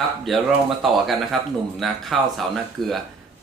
ครับเดี๋ยวเรามาต่อกันนะครับ หนุ่มนาข้าวสาวนาเกลือ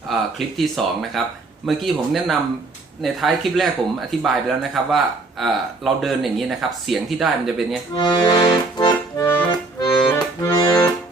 อคลิปที่สองนะครับเมื่อกี้ผมแนะนำในท้ายคลิปแรกผมอธิบายไปแล้วนะครับว่าอ่าเราเดินอย่างนี้นะครับ เสียงที่ได้มันจะเป็นเนี้ย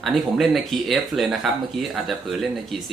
อันนี้ผมเล่นในคีย์ F เลยนะครับ เมื่อกี้อาจจะเผลอเล่นในคีย์ C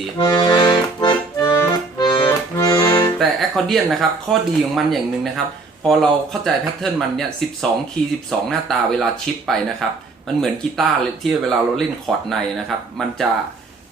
แต่แอคคอร์เดียนนะครับข้อดีของมันอย่างหนึ่งนะครับ พอเราเข้าใจแพทเทิร์นมันเนี่ย 12 คีย์ 12 หน้าตาเวลาชิปไปนะครับ มันเหมือนกีตาร์ที่เวลาเราเล่นคอร์ดในนะครับ มันจะ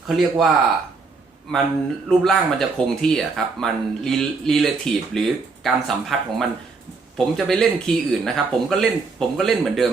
เขาเรียกว่ามันรูปร่างมันจะคงที่อะครับ มัน relative หรือการสัมผัสของมัน ผมจะไปเล่นคีย์อื่นนะครับ ผมก็เล่นผมก็เล่นเหมือนเดิม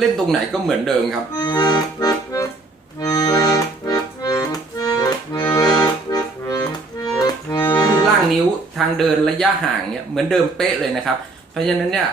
เล่นตรงไหนก็เหมือนเดิมครับางเดินระยะห่างเนี่ยเหมือนเดิมเป๊ะเลยนะครับ เพราะฉะนั้นเนี่ย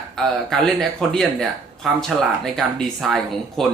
การเล่นแอคคอร์เดียนเนี่ยความฉลาดในการดีไซน์ของคน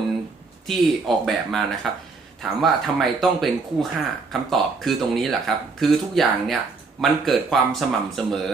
ที่ออกแบบมานะครับ ถามว่าทำไมต้องเป็นคู่ 5คำตอบคือตรงนี้แหละครับ คือทุกอย่างเนี่ยมันเกิดความสม่ำเสมอ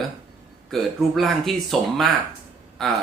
เกิดรูปร่างที่สมมาตร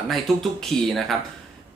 ในทุกๆคีย์นะครับ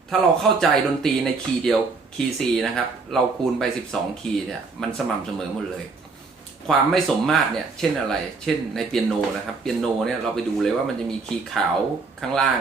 ถ้าเราเข้าใจดนตรีในคีย์เดียวคีย์ C นะครับ เราคูณไป 12 คีย์เนี่ยมันสม่ำเสมอหมดเลย ความไม่สมมาตรเนี่ยเช่นอะไร เช่นในเปียโนนะครับเปียโนเนี่ยเราไปดูเลยว่ามันจะมีคีย์ขาวข้างล่าง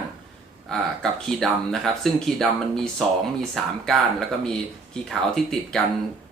กับคีย์ดำนะครับ ซึ่งคีย์ดำมันมี 2 มี 3 ก้าน แล้วก็มีคีย์ขาวที่ติดกัน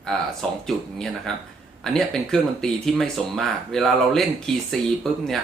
อสองจุดอย่างเงี้ยนะครับ อันเนี้ยเป็นเครื่องดนตรีที่ไม่สมมาตร เวลาเราเล่นคีย์ C ปุ๊บเนี่ย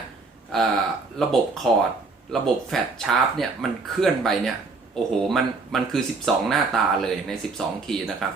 ระบบคอร์ด ระบบแฟลชชาร์ปเนี่ยมันเคลื่อนไปเนี่ยโอ้โหมันมันคือ 12 หน้าตาเลยใน 12 คีย์นะครับ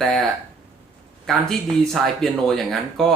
แต่ การที่ดีไซน์เปียโนอย่างนั้นก็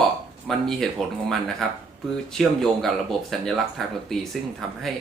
มันมีเหตุผลของมันนะครับ เพื่อเชื่อมโยงกับระบบสัญลักษณ์ทางดนตรี ซึ่งทำให้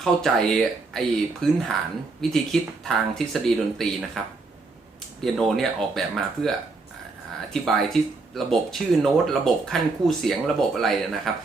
เข้าใจไอ้พื้นฐานวิธีคิดทางทฤษฎีดนตรีนะครับเปียโนเนี่ยออกแบบมาเพื่ออธิบายที่ระบบชื่อโน้ต ระบบขั้นคู่เสียงระบบอะไรนะครับ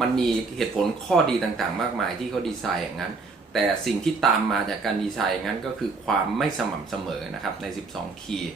มันมีเหตุผลข้อดีต่างๆ มากมายที่เขาดีไซน์อย่างนั้น แต่สิ่งที่ตามมาจากการดีไซน์อย่างนั้นก็คือความไม่สม่ำเสมอนะครับใน 12 คีย์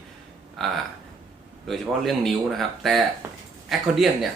อ่า โดยเฉพาะเรื่องนิ้วนะครับ แต่ a c c o r d i o n เนี่ย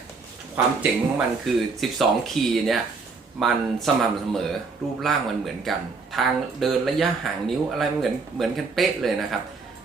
ความเจ๋งของมันคือ 12 คีย์เนี่ยมันสม่ำเสมอรูปร่างมันเหมือนกัน ทางเดินระยะห่างนิ้วอะไรเหมือนเหมือนกันเป๊ะเลยนะครับ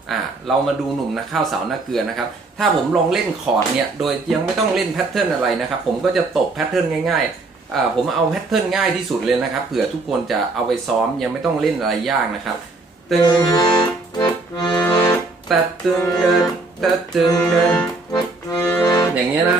อ่าเรามาดูหนุ่มนะข้าวสาวน้าเกลือนะครับ ถ้าผมลองเล่นคอร์ดเนี่ยโดยยังไม่ต้องเล่นแพทเทิร์นอะไรนะครับ ผมก็จะตบแพทเทิร์นง่ายๆอ่าผมเอาแพทเทิร์นง่ายที่สุดเลยนะครับเผื่อทุกคนจะเอาไปซ้อมยังไม่ต้องเล่นอะไรยากนะครับตึงตัดตึงเดินตัดตึงเดิน อย่างเงี้ยนะ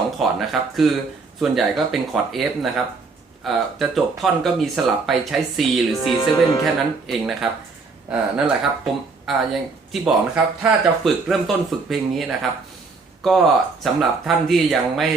2คอร์ดนะครับ คือส่วนใหญ่ก็เป็นคอร์ด F นะครับจะจบท่อนก็มีสลับไปใช้ C หรือ C7 แค่นั้นเองนะครับนั่นแหละครับผมอย่างที่บอกนะครับถ้าจะฝึกเริ่มต้นฝึกเพลงนี้นะครับ ก็สำหรับท่านที่ยังไม่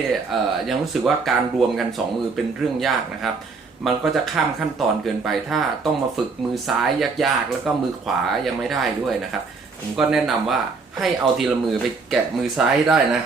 ยังรู้สึกว่าการรวมกัน 2 มือเป็นเรื่องยากนะครับ มันก็จะข้ามขั้นตอนเกินไป ถ้าต้องมาฝึกมือซ้ายยากๆ แล้วก็มือขวายังไม่ได้ด้วยนะครับ ผมก็แนะนำว่าให้เอาทีละมือไปแกะมือซ้ายให้ได้นะ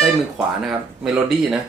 ได้มือขวานะครับ เมโลดี้นะ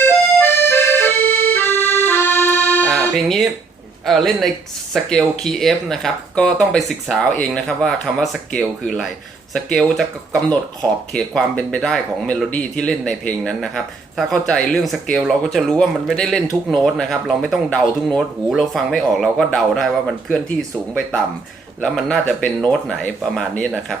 เออเล่นในสเกล key F นะครับ ก็ต้องไปศึกษาเองนะครับว่าคำว่าสเกลคืออะไรสเกลจะกำหนดขอบเขตความเป็นไปได้ของเมโลดี้ที่เล่นในเพลงนั้นนะครับ ถ้าเข้าใจเรื่องสเกลเราก็จะรู้ว่ามันไม่ได้เล่นทุกโน้ตนะครับ เราไม่ต้องเดาทุกโน้ตหูเราฟังไม่ออกเราก็เดาได้ว่ามันเคลื่อนที่สูงไปต่ำแล้วมันน่าจะเป็นโน้ตไหนประมาณนี้นะครับ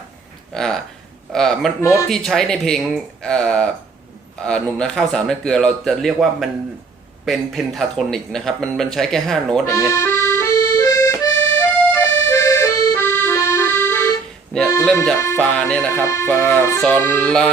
อ่าเอ่อมันโน้ตที่ใช้ในเพลงเอ่อหนุ่มนาข้าวสาวนาเกลือเราจะเรียกว่ามัน เป็นเพนทาโทนิกนะครับ มันมันใช้แค่5โน้ตอย่างเงี้ยเนี่ยเริ่มจากฟาเนี่ยนะครับฟาซอลลา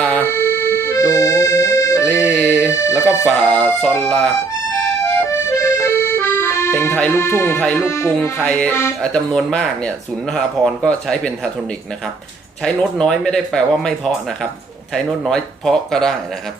โดเลซอลลาเพลงไทยลูกทุ่งไทยลูกกรุงไทยจำนวนมากเนี่ยสุนทรภรก็ใช้เป็นทาโทนิกนะครับ ใช้โน้ตน้อยไม่ได้แปลว่าไม่เพาะนะครับ ใช้โน้ตน้อยเพาะก็ได้นะครับ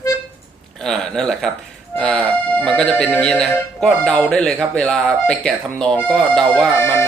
อ่านั่นแหละครับ อ่ามันก็จะเป็นอย่างนี้นะ ก็เดาได้เลยครับ เวลาไปแกะทำนองก็เดาว่ามัน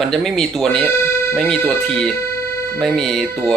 มันจะไม่มีตัวนี้ ไม่มีตัวที ไม่มีตัว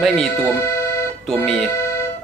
ไม่มีตัวตัวมี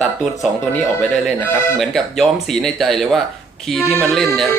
ตัดตัวสองตัวนี้ออกไปได้เลยนะครับ เหมือนกับย้อมสีในใจเลยว่าคีย์ที่มันเล่นเนี่ย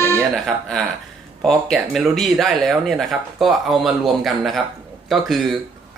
อย่างเงี้ยนะครับ อ่า พอแกะเมโลดี้ได้แล้วเนี่ยนะครับ ก็เอามารวมกันนะครับ ก็คือ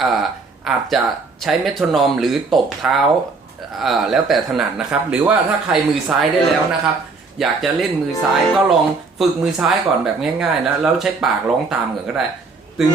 อาอาจจะใช้เมทรนอมหรือตบเท้าแล้วแต่ถนัดนะครับ หรือว่าถ้าใครมือซ้ายได้แล้วนะครับ อยากจะเล่นมือซ้ายก็ลองฝึกมือซ้ายก่อนแบบง่ายๆนะแล้วใช้ปากร้องตามก่อนก็ได้ ตึง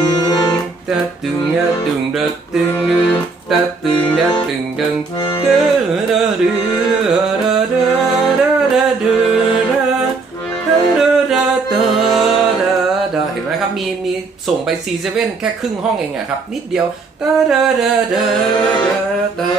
ตะตึงยะตึงเดตึงดึงตะตึงยะตึงดึงเดเดเดเดเด มีมีส่งไป C7 แค่ครึ่งห้องเองอะครับ นิดเดียวเดะเดะเดะเดะเดะเดะ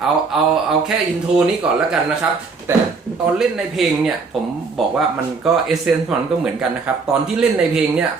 เอาเอาเอาแค่อินโทรนี้ก่อนแล้วกันนะครับ แต่ตอนเล่นในเพลงเนี่ย ผมบอกว่ามันก็เอเซนส์มันก็เหมือนกันนะครับ ตอนที่เล่นในเพลงเนี่ย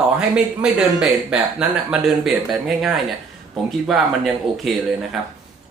ต่อให้ไม่ไม่เดินเบสแบบนั้นนะมาเดินเบสแบบง่ายๆเนี่ยผมคิดว่ามันยังโอเคเลยนะครับ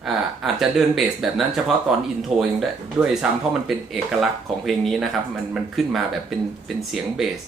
อาอาจจะเดินเบสแบบนั้นเฉพาะตอนอินโทรยังได้ด้วยซ้ำเพราะมันเป็นเอกลักษณ์ของเพลงนี้นะครับ มันมันขึ้นมาแบบเป็นเป็นเสียงเบส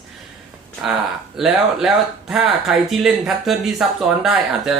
อ่าแล้วแล้วถ้าใครที่เล่นแพทเทิร์นที่ซับซ้อนได้อาจจะ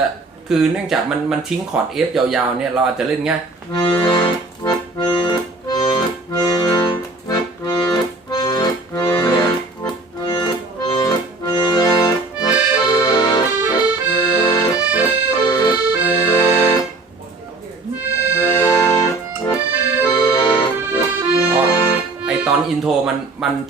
คือเนื่องจากมันมันทิ้งคอร์ด F ยาวๆเนี่ยเราอาจจะเล่นง่าย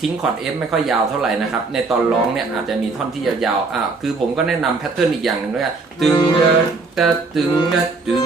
ทิ้งคอร์ด F ไม่ค่อยยาวเท่าไหร่นะครับ ในตอนร้องเนี่ยอาจจะมีท่อนที่ยาวๆอ่าคือผมก็แนะนำแพทเทิร์นอีกอย่างหนึ่งด้วยตึงเดะตะตึงเดะตึง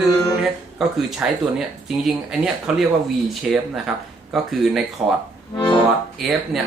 ตึงเนี่ยก็คือใช้ตัวเนี้ยจริงๆไอเนี้ยเขาเรียกว่า V shape นะครับ ก็คือในคอร์ดคอร์ด F เนี่ย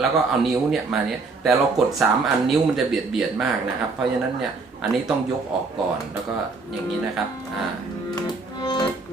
แล้วก็เอานิ้วเนี่ยมาเนี่ยแต่เรากด 3 อันนิ้วมันจะเบียดเบียดมากนะครับ เพราะฉะนั้นเนี่ยอันนี้ต้องยกออกก่อนแล้วก็อย่างนี้นะครับอ่า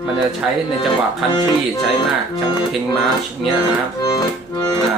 มันจะใช้ในจังหวะคันทรีใช้มากช่างเพลงมาร์ชเงี้ยนะครับอ่า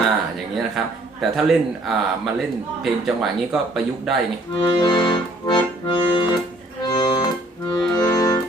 อ่าอย่างเงี้ยนะครับ แต่ถ้าเล่นอ่ามาเล่นเพลงจังหวะนี้ก็ประยุกต์ได้ไง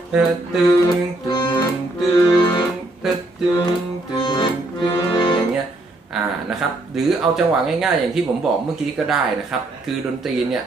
เตะตึงตึง หรือเอาจังหวะง่ายๆ อย่างที่ผมบอกเมื่อกี้ก็ได้นะครับ คือดนตรีเนี่ย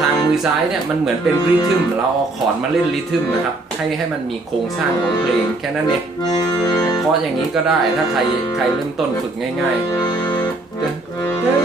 ทางมือซ้ายเนี่ยมันเหมือนเป็นริทึมเราเอาขอนมาเล่นริทึมนะครับให้ให้มันมีโครงสร้างของเพลงแค่นั้นเองเพราะอย่างนี้ก็ได้ถ้าใครใครเริ่มต้นฝึกง่ายๆ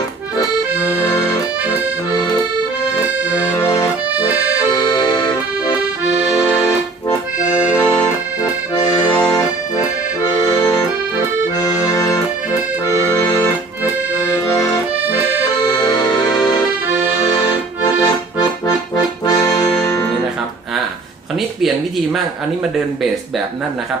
อันนี้มาเดินเบสแบบนั่นนะครับ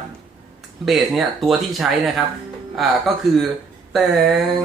เบสเนี่ยตัวที่ใช้นะครับ อ่าก็คือแต่ง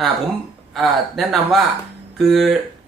อ่าผมอ่าแนะนำว่าคือ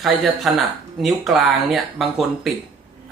ใครจะถนัดนิ้วกลางเนี่ยบางคนติด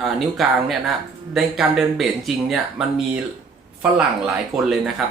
อ่านิ้วกลางเนี่ยนะในการเดินเบสจริงเนี่ยมันมีฝรั่งหลายคนเลยนะครับ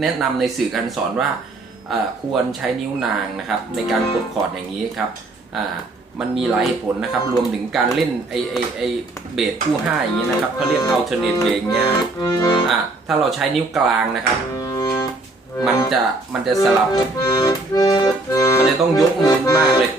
แนะนำในสื่อการสอนว่าอ่าควรใช้นิ้วนางนะครับ ในการกดคอร์ดอย่างนี้ครับอ่า มันมีหลายเหตุผลนะครับ รวมถึงการเล่นไอไอไอเบสคู่ห้าอย่างนี้นะครับเขาเรียก alternate bass เนี่ยอะถ้าเราใช้นิ้วกลางนะครับ มันจะมันจะสลับ มันจะต้องยกมือมากเลย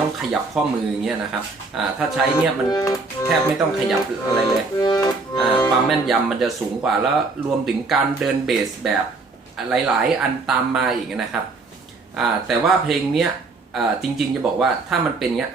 ต้องขยับข้อมืออย่างเงี้ยนะครับอ่าถ้าใช้เนี่ยมันแทบไม่ต้องขยับอะไรเลยอ่าความแม่นยำมันจะสูงกว่าแล้วรวมถึงการเดินเบสแบบหลาย ๆ อันตามมาอีกนะครับอ่าแต่ว่าเพลงเนี้ย จริงๆจะบอกว่าถ้ามันเป็นเงี้ย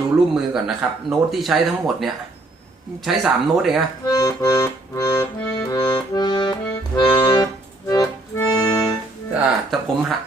ดูรูปมือก่อนนะครับ โน้ตที่ใช้ทั้งหมดเนี่ยใช้สามโน้ตเองอะอ่าแต่ผมหา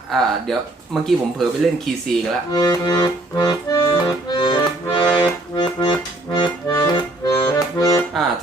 เดี๋ยวเมื่อกี้ผมเผลอไปเล่นคีย์ซีกันแล้ว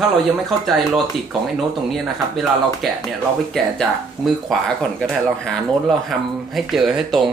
ถ้าเรายังไม่เข้าใจโลจิกของไอ้โน้ตตรงนี้นะครับ เวลาเราแกะเนี่ยเราไปแกะจากมือขวาก่อนก็ได้เราหาโน้ตเราทำให้เจอให้ตรง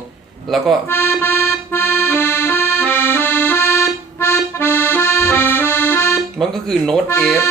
แล้วก็มันก็คือโน้ต F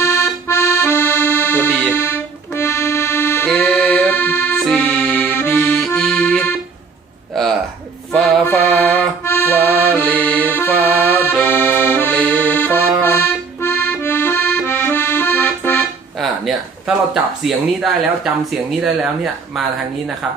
ถ้าเราจับเสียงนี้ได้แล้วจำเสียงนี้ได้แล้วเนี่ยมาทางนี้นะครับ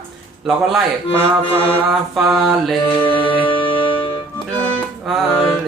เราก็ไล่ฟาฟาฟาเลฟาเล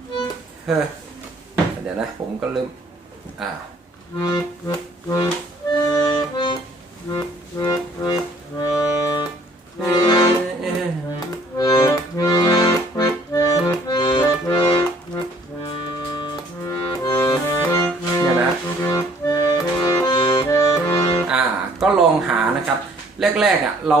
แรกๆอะเรา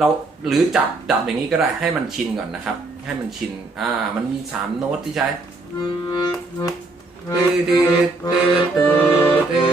เราหรือจับจับอย่างนี้ก็ได้ให้มันชินก่อนนะครับ ให้มันชินอ่ามันมีสามโน้ตที่ใช้ตึ๊ดตึ๊ดตึ๊ดตึ๊ดตึ๊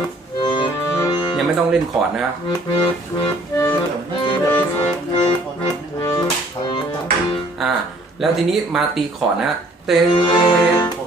ดยังไม่ต้องเล่นคอร์ดนะครับอ่า แล้วทีนี้มาตีคอร์ดนะฮะเต็ง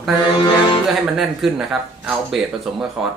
เต็งเพื่อให้มันแน่นขึ้นนะครับ เอาเบสผสมกับคอร์ด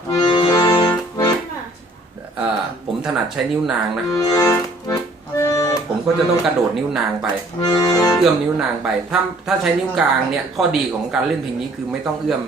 ผมถนัดใช้นิ้วนางนะ ผมก็จะต้องกระโดดนิ้วนางไป เอื้อมนิ้วนางไป ถ้าถ้าใช้นิ้วกลางเนี่ยข้อดีของการเล่นเพลงนี้คือไม่ต้องเอื้อม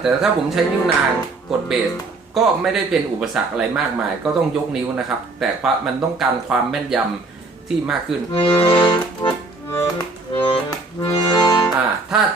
แต่ถ้าผมใช้นิ้วนางกดเบสก็ไม่ได้เป็นอุปสรรคอะไรมากมาย ก็ต้องยกนิ้วนะครับ แต่ความมันต้องการความแม่นยำที่มากขึ้น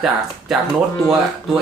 จากจากโน้ตตัวตัว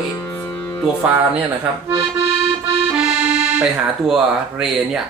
ตัวฟาเนี่ยนะครับ ไปหาตัวเรเนี่ย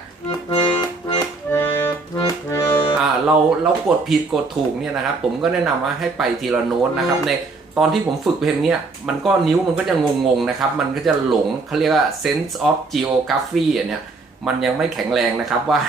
อ่าเราเรากดผิดกดถูกเนี่ยนะครับ ผมก็แนะนำว่าให้ไปทีละโน้ตนะครับ ในตอนที่ผมฝึกเพลงเนี้ยมันก็นิ้วมันก็จะงงๆนะครับ มันก็จะหลงเขาเรียกว่า sense of geography อันเนี้ย มันยังไม่แข็งแรงนะครับว่า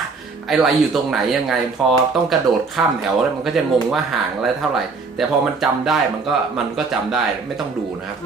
ไอ้ไรอยู่ตรงไหนยังไง พอต้องกระโดดข้ามแถวแล้วมันก็จะงงว่าห่างอะไรเท่าไหร่ แต่พอมันจำได้มันก็มันก็จำได้ไม่ต้องดูนะครับ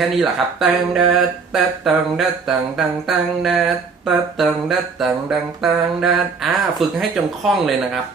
ค่นี้แหละครับตังเดดตัดตังเดดตังตังตังเดดตัดตังเดดตังตังตังเดดอ่าฝึกให้จนคล่องเลยนะครับ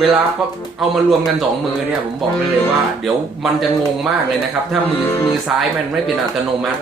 เวลาก็เอามารวมกันสองมือเนี่ยผมบอกได้เลยว่า เดี๋ยวมันจะงงมากเลยนะครับ ถ้ามือมือซ้ายมันไม่เป็นอัตโนมัติ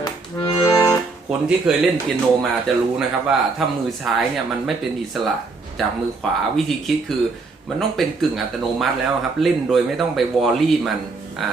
คนที่เคยเล่นเปียโนมาจะรู้นะครับว่าถ้ามือซ้ายเนี่ยมันไม่เป็นอิสระจากมือขวาวิธีคิดคือ มันต้องเป็นกึ่งอัตโนมัติแล้วครับ เล่นโดยไม่ต้องไปวอลลี่มันอ่า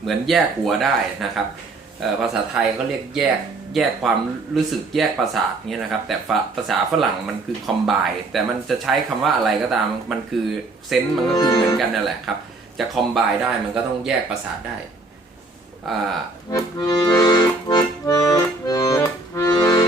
เหมือนแยกหัวได้นะครับ ภาษาไทยก็เรียกแยกแยกความรู้สึกแยกประสาทเนี่ยนะครับ แต่ภาษาฝรั่งมันคือคอมไบแต่มันจะใช้คำว่าอะไรก็ตามมันคือเซนส์มันก็คือเหมือนกันนั่นแหละครับ จะคอมไบได้มันก็ต้องแยกประสาทได้อ่า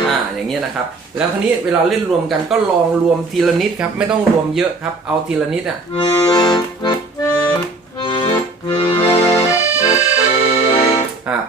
อ่าอย่างเงี้ยนะครับ แล้วทีนี้เวลาเล่นรวมกันก็ลองรวมทีละนิดครับ ไม่ต้องรวมเยอะครับ เอาทีละนิดอะ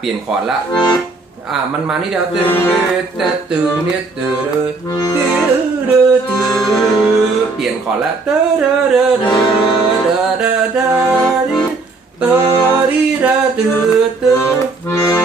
เปลี่ยนคอร์ดละอ่ามันมานี่เดียวตึงเดตึงเนี่ยตึงเดตึเปลี่ยนคอร์ดละเดเดเดเดเดเดเดดิเดดิเดตึตึ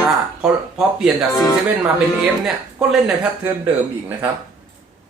อ่าพอพอเปลี่ยนจาก C7 มาเป็น F เนี่ย ก็เล่นในแพทเทิร์นเดิมอีกนะครับ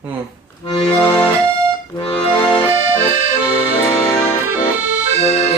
อืม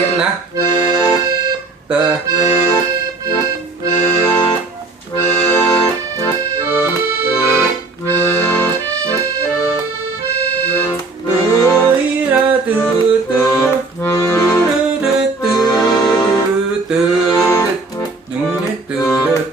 F นะเตอ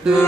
ตึม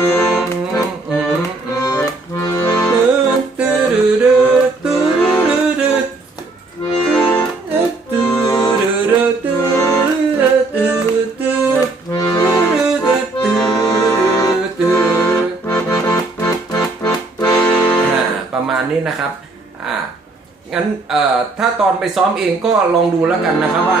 ตอนไปซ้อมเองก็ลองดูแล้วกันนะครับว่า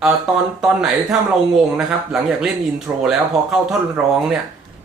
เอ่อตอนตอนไหนถ้าเรางงนะครับ หลังจากเล่นอินโทรแล้วพอเข้าท่อนร้องเนี่ย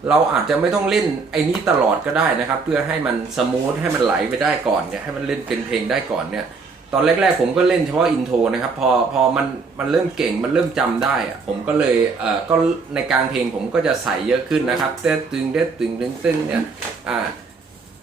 เราอาจจะไม่ต้องเล่นไอ้นี้ตลอดก็ได้นะครับ เพื่อให้มันสมูทให้มันไหลไปได้ก่อนเนี่ยให้มันเล่นเป็นเพลงได้ก่อนเนี่ย ตอนแรกๆผมก็เล่นเฉพาะอินโทรนะครับ พอพอมันมันเริ่มเก่งมันเริ่มจำได้อะผมก็เลยเอ่อก็ในกลางเพลงผมก็จะใส่เยอะขึ้นนะครับเต้ตึงเต้ตึงตึงตึงเนี่ยอ่า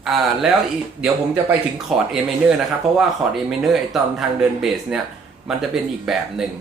อ่าแล้วอีเดี๋ยวผมจะไปถึงคอร์ด A minor นะครับ เพราะว่าคอร์ด A minor ไอตอนทางเดินเบสเนี่ย มันจะเป็นอีกแบบหนึ่ง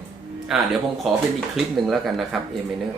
อ่าเดี๋ยวผมขอเป็นอีกคลิปหนึ่งแล้วกันนะครับ A minor